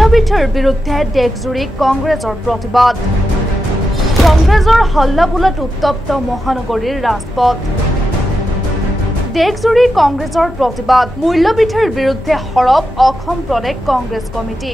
মূল্যবৃদ্ধিৰ বিৰুদ্ধে দেশজুৰি কংগ্ৰেছৰ প্ৰতিবাদ কংগ্ৰেছৰ হল্লাবোলাত উত্তপ্ত মহানগৰীৰ ৰাজপথ দেশজুৰি কংগ্ৰেছৰ প্ৰতিবাদ মূল্যবৃদ্ধিৰ বিৰুদ্ধে সৰব অসম প্ৰদেশ কংগ্ৰেছ কমিটি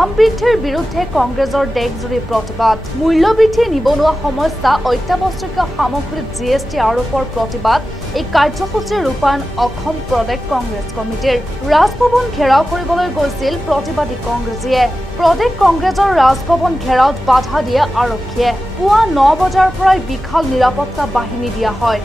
দাম বৃদ্ধিৰ বিৰুদ্ধে কংগ্ৰেছৰ দেশজুৰি প্ৰতিবাদ। মূল্যবৃদ্ধি নিবনুৱা সমস্যা অত্যাৱশ্যকীয় সামগ্ৰীত জি এছ টি আৰোপৰ প্ৰতিবাদ এই কাৰ্যসূচীৰ ৰূপায়ণ অসম প্ৰদেশ কংগ্ৰেছ কমিটিৰ। ৰাজভৱন ঘেৰাও কৰিবলৈ গৈছিল প্ৰতিবাদী কংগ্ৰেছীয়ে। প্ৰদেশ কংগ্ৰেছৰ ৰাজভৱন ঘেৰাওত বাধা দিয়ে আৰক্ষীয়ে। পুৱা ন বজাৰ পৰাই বিশাল নিৰাপত্তা বাহিনী দিয়া হয়।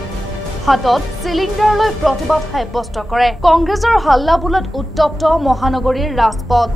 হাতত চিলিণ্ডাৰ লৈ প্ৰতিবাদ সাব্যস্ত কৰে। কংগ্ৰেছৰ হাল্লাবোলত উত্তপ্ত মহানগৰীৰ ৰাজপথ।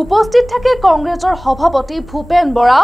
উপস্থিত থাকে কংগ্ৰেছৰ সভাপতি ভূপেন বৰা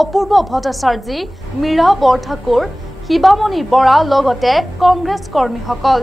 অপূৰ্ব ভট্টাচাৰ্যী মীৰা বৰঠাকুৰ শিৱামণি বৰা লগতে কংগ্ৰেছ কৰ্মীসকল।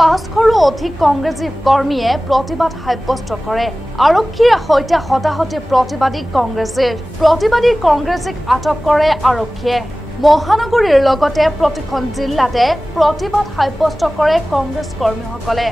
পাঁচশৰো অধিক কংগ্ৰেছী কৰ্মীয়ে প্ৰতিবাদ সাব্যস্ত কৰে। আৰক্ষীৰ সৈতে হতাহতি প্ৰতিবাদী কংগ্ৰেছীৰ। প্ৰতিবাদী কংগ্ৰেছীক আটক কৰে আৰক্ষীয়ে। মহানগৰীৰ লগতে প্ৰতিখন জিলাতে প্ৰতিবাদ সাব্যস্ত কৰে কংগ্ৰেছ কৰ্মীসকলে।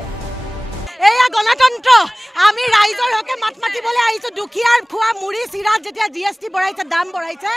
এয়া গণতন্ত্ৰ। আমি ৰাইজৰ হকে মাত মাতিবলৈ আহিছোঁ। দুখীয়াৰ খোৱা মুড়ি চিৰাত যেতিয়া জি এছ টি বঢ়াইছে দাম বঢ়াইছে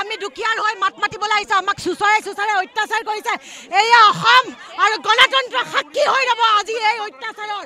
আমি দুখীয়াৰ হৈ মাত মাতিবলৈ আহিছোঁ। আমাক চুচৰাই চুচৰাই অত্যাচাৰ কৰিছে। এয়া অসম আৰু গণতন্ত্ৰ সাক্ষী হৈ ৰ'ব আজি এই অত্যাচাৰৰ।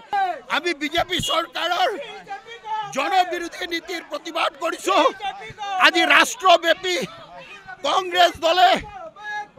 আমি বিজেপি চৰকাৰৰ জনবিৰোধী নীতিৰ প্ৰতিবাদ কৰিছোঁ। আজি ৰাষ্ট্ৰব্যাপী কংগ্ৰেছ দলে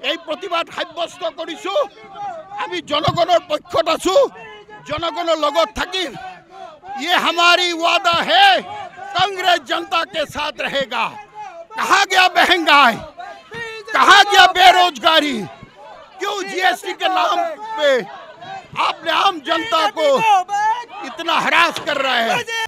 এই প্ৰতিবাদ সাব্যস্ত কৰিছোঁ আমি জনগণৰ পক্ষত আছোঁ জনগণৰ লগত থাকিম ये हमारी वादा है कांग्रेस जनता के साथ रहेगा कहा गया महंगाई कहा गया बेरोजगारी क्यों जीएसटी के नाम पे आपने आम जनता को इतना हरास कर रहे हैं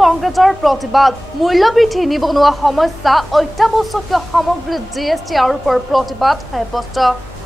কংগ্ৰেছৰ প্ৰতিবাদ। মূল্যবৃদ্ধি নিবনুৱা সমস্যা অত্যাৱশ্যকীয় সামগ্ৰীত জি এছ টি আৰোপৰ প্ৰতিবাদ সাব্যস্ত।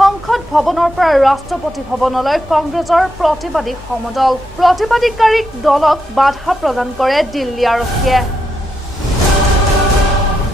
সংসদ ভৱনৰ পৰা ৰাষ্ট্ৰপতি ভৱনলৈ কংগ্ৰেছৰ প্ৰতিবাদী সমদল। প্ৰতিবাদীকাৰীক দলক বাধা প্ৰদান কৰে দিল্লী আৰক্ষীয়ে।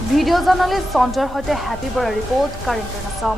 ভিডিঅ' জাৰ্নেলিষ্ট সঞ্জয়ৰ সৈতে হেপী বৰা ৰিপৰ্ট কাৰেণ্ট আছাম।